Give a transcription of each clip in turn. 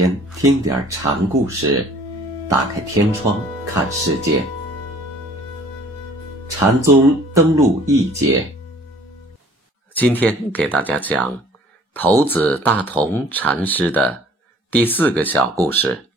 天听点禅故事，打开天窗看世界。禅宗登陆一节，今天给大家讲头子大同禅师的第四个小故事，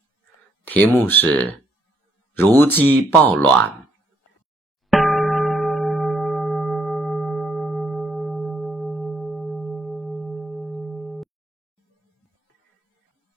题目是“如鸡抱卵”。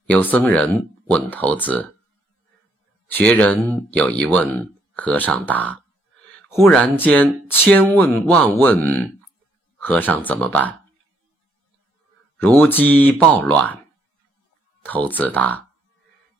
有僧人问头子：“学人有一问，和尚答。忽然间千问万问，和尚怎么办？”如鸡抱卵，头子答：“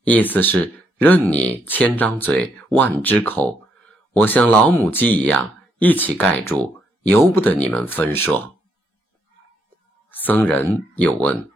意思是任你千张嘴万只口，我像老母鸡一样一起盖住，由不得你们分说。”僧人又问。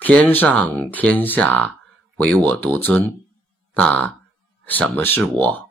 天上天下唯我独尊，那什么是我？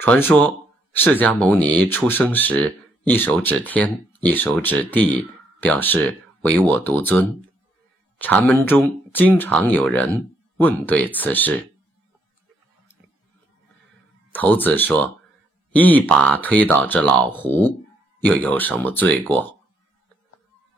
传说释迦牟尼出生时，一手指天，一手指地，表示唯我独尊。禅门中经常有人问对此事。头子说：“一把推倒这老胡，又有什么罪过？”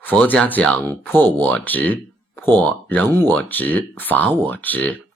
佛家讲破我执，破人我执，法我执。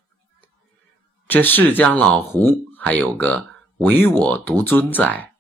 这释迦老胡还有个唯我独尊在，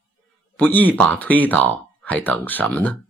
不一把推倒，还等什么呢？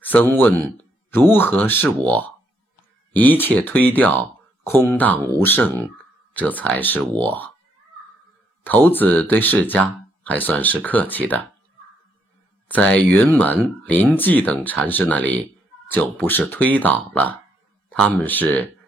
僧问：如何是我？一切推掉，空荡无剩，这才是我。头子对释迦还算是客气的。在云门、临济等禅师那里，就不是推倒了，他们是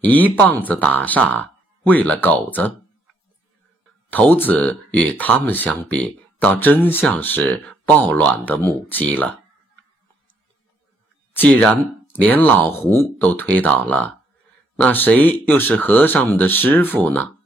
一棒子打煞，喂了狗子。头子与他们相比，倒真像是抱卵的母鸡了。既然连老胡都推倒了，那谁又是和尚们的师傅呢？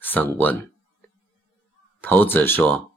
僧问。头子说：“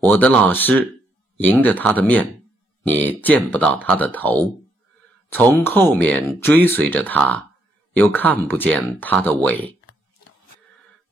我的老师。”迎着他的面，你见不到他的头；从后面追随着他，又看不见他的尾。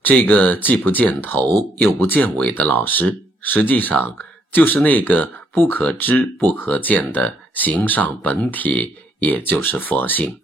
这个既不见头又不见尾的老师，实际上就是那个不可知不可见的形上本体，也就是佛性。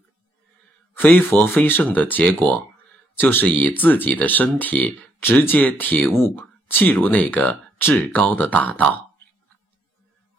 非佛非圣的结果，就是以自己的身体直接体悟、契入那个至高的大道。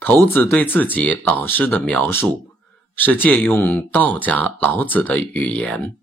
头子对自己老师的描述是借用道家老子的语言。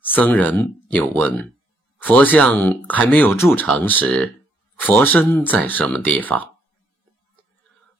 僧人又问：“佛像还没有铸成时，佛身在什么地方？”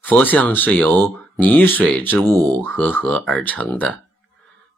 佛像是由泥水之物合合而成的，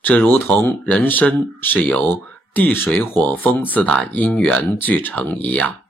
这如同人身是由地水火风四大因缘聚成一样。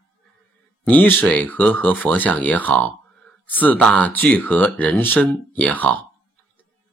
泥水合合佛像也好。四大聚合人身也好，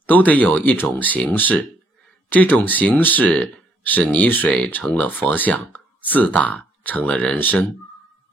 都得有一种形式。这种形式是泥水成了佛像，四大成了人身。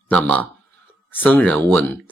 那么，僧人问：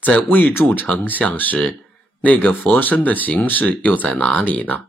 在未铸成像时，那个佛身的形式又在哪里呢？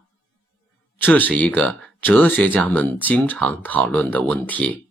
这是一个哲学家们经常讨论的问题。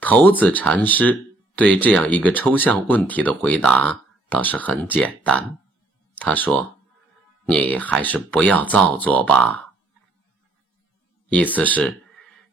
头子禅师对这样一个抽象问题的回答。倒是很简单，他说：“你还是不要造作吧。”意思是，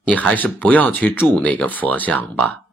你还是不要去铸那个佛像吧。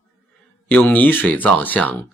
用泥水造像，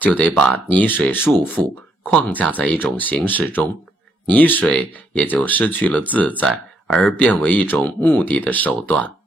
就得把泥水束缚框架在一种形式中，泥水也就失去了自在，而变为一种目的的手段。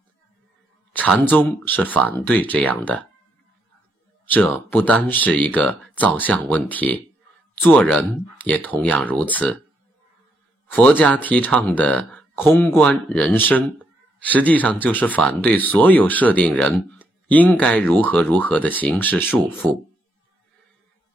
禅宗是反对这样的。这不单是一个造像问题，做人也同样如此。佛家提倡的空观人生，实际上就是反对所有设定人应该如何如何的形式束缚，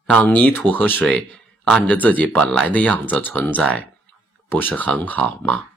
让泥土和水按着自己本来的样子存在，不是很好吗？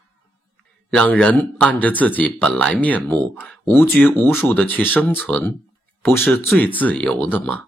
让人按着自己本来面目无拘无束的去生存。不是最自由的吗？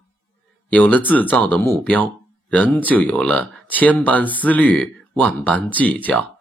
有了自造的目标，人就有了千般思虑、万般计较，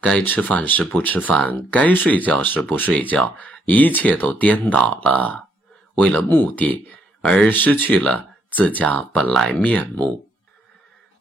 该吃饭时不吃饭，该睡觉时不睡觉，一切都颠倒了。为了目的而失去了自家本来面目。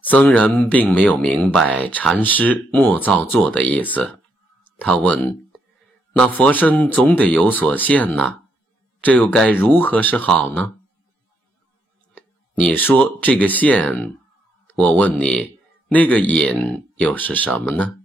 僧人并没有明白禅师莫造作的意思，他问：“那佛身总得有所现呢？这又该如何是好呢？”你说这个线，我问你，那个引又是什么呢？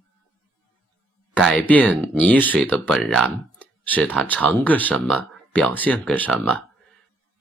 改变泥水的本然，使它成个什么，表现个什么？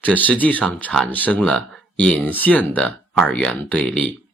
这实际上产生了引线的二元对立。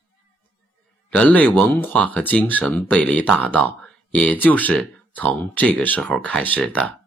人类文化和精神背离大道，也就是从这个时候开始的。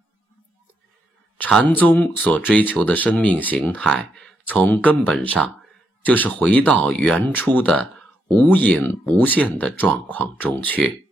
禅宗所追求的生命形态，从根本上就是回到原初的无隐无现的状况中去。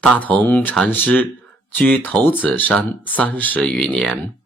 大同禅师居头子山三十余年，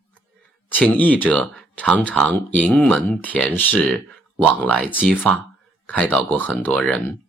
请译者常常迎门田氏往来激发，开导过很多人。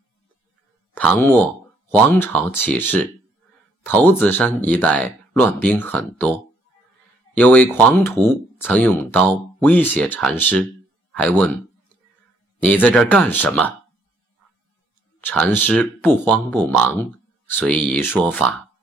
唐末黄巢起事，头子山一带乱兵很多，有位狂徒曾用刀威胁禅师，还问：“你在这儿干什么？”禅师不慌不忙。随意说法，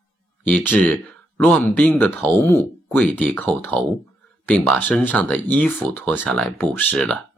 以致乱兵的头目跪地叩头，并把身上的衣服脱下来布施了。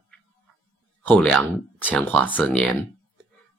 后梁乾化四年，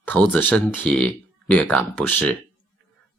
头子身体略感不适，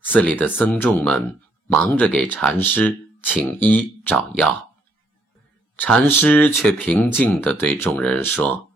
寺里的僧众们忙着给禅师请医找药，禅师却平静地对众人说：“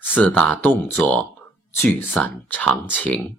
四大动作聚散常情。”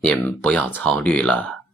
您不要操虑了，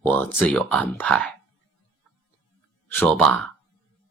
我自有安排。说罢，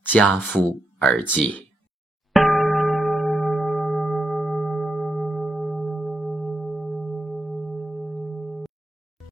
家夫而祭。